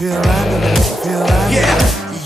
Yeah,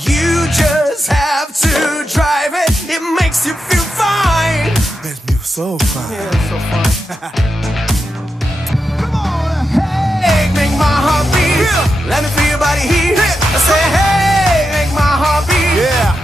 you just have to drive it. It makes you feel fine. Makes me so fine. Yeah, so fun. Come on, hey, make my heart beat. Let me feel your body heat. I say, hey, make my heart beat. Yeah.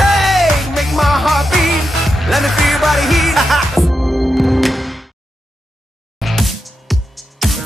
Hey, make my heart beat. Let me feel your body heat.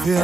Yeah,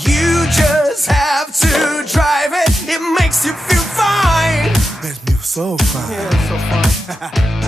you just have to drive it. It makes you feel fine. Makes me feel so fine. Yeah, so fine.